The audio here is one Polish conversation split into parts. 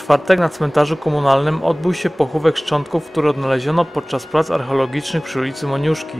czwartek na cmentarzu komunalnym odbył się pochówek szczątków, które odnaleziono podczas prac archeologicznych przy ulicy Moniuszki.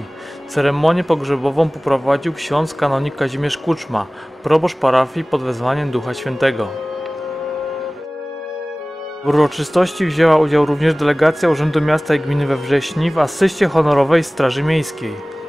Ceremonię pogrzebową poprowadził ksiądz kanonik Kazimierz Kuczma, proboszcz parafii pod wezwaniem Ducha Świętego. W uroczystości wzięła udział również delegacja Urzędu Miasta i Gminy we Wrześni w asyście honorowej Straży Miejskiej.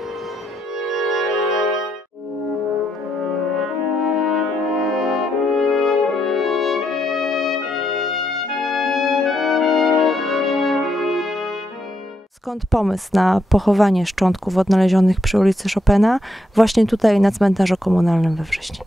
Skąd pomysł na pochowanie szczątków odnalezionych przy ulicy Chopina właśnie tutaj na cmentarzu komunalnym we Wrześni?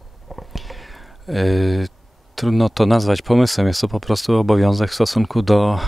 Y, Trudno to nazwać pomysłem, jest to po prostu obowiązek w stosunku do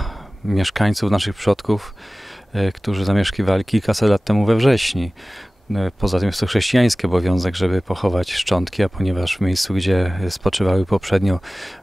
mieszkańców naszych przodków, y, którzy zamieszkiwali kilkaset lat temu we wrześni. Y, Poza tym jest to chrześcijański obowiązek, żeby pochować szczątki, a ponieważ w miejscu, gdzie spoczywały poprzednio,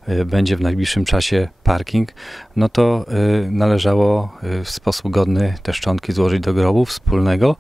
y, będzie w najbliższym czasie parking, no to y, należało w sposób godny te szczątki złożyć do grobu wspólnego.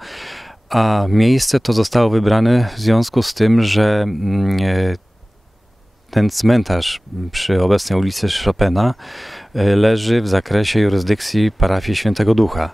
A miejsce to zostało wybrane w związku z tym, że mm, e, ten cmentarz przy obecnej ulicy Chopina e, leży w zakresie jurysdykcji parafii Świętego Ducha.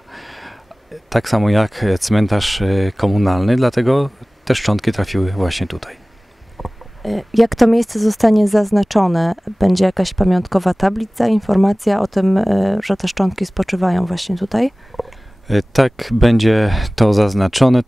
Tak samo jak e, cmentarz e, komunalny, dlatego te szczątki trafiły właśnie tutaj. Y, Jak to miejsce zostanie zaznaczone? Będzie jakaś pamiątkowa tablica, informacja o tym, y, że te szczątki spoczywają właśnie tutaj? E, Tak będzie to zaznaczone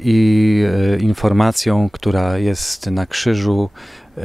i e, informacją, która jest na krzyżu, e,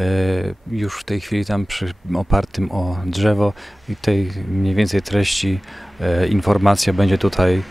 już w tej chwili tam przy, opartym o drzewo i tej mniej więcej treści e, informacja będzie tutaj e,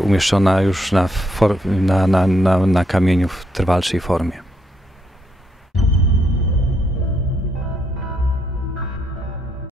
umieszczona już na, na, na, na, na kamieniu w trwalszej formie.